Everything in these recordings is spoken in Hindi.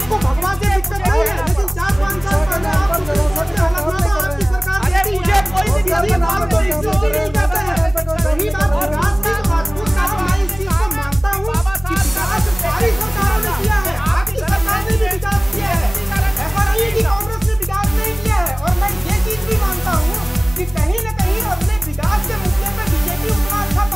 आपको भगवान से दिक्कत नहीं है लेकिन चार पाँच साल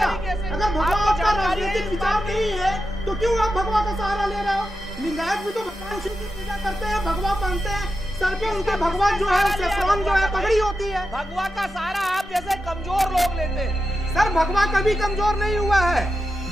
किया? अगर भगवान आपका राजनीतिक विचार नहीं है तो क्यों आप भगवान का सहारा ले रहे हो? लिंगायत भी तो भगवान शिव की पूजा करते हैं भगवान मानते हैं। सर पे उनके भगवान जो है शैतान जो है पगड़ी होती है। भगवान का सहारा आप जैसे कमज़ोर लोग लेते हैं। सर भगवान कभी कमज़ोर नहीं हुआ है।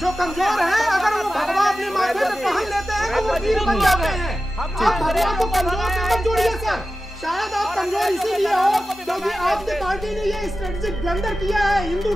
जो कमज़ोर है अगर वो भगवान अपने माथे पे पहन लेते हैं तो वो वीर बन जाते हैं। आप भगवान को कमज़ोर से मत जोड़िए सर। शायद आप कमज़ोर इसीलिए हो क्योंकि आपकी पार्टी ने ये स्ट्रेटेजिक ब्लंडर किया है Hindu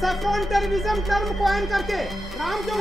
saffron terrorism term coin करके। राम जो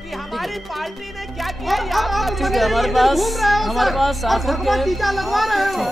की हमारी पार्टी ने क्या किया? हमारे पास हमारे पास टीका लगवा रहे हो।